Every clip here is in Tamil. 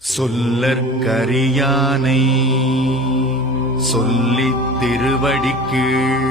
சொல்லற்கரியானை சொல்லித் திருவடிக்கீழ்.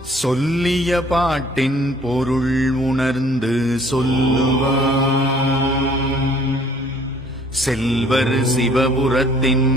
சொல்லிய பாட்டின் பொருள் உணர்ந்து சொல்லுவார் செல்வர் சிவபுரத்தின்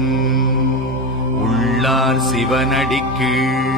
உள்ளார் சிவனடிக்கீழ்.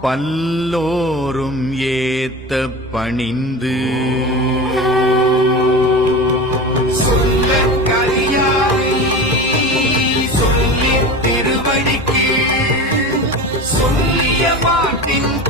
பல்லோரும் ஏத்த பணிந்து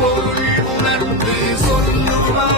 பொருள் உணர்ந்து சொல்லுவார்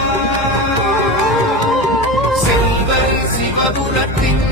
செல்வர் சிவபுரத்தின்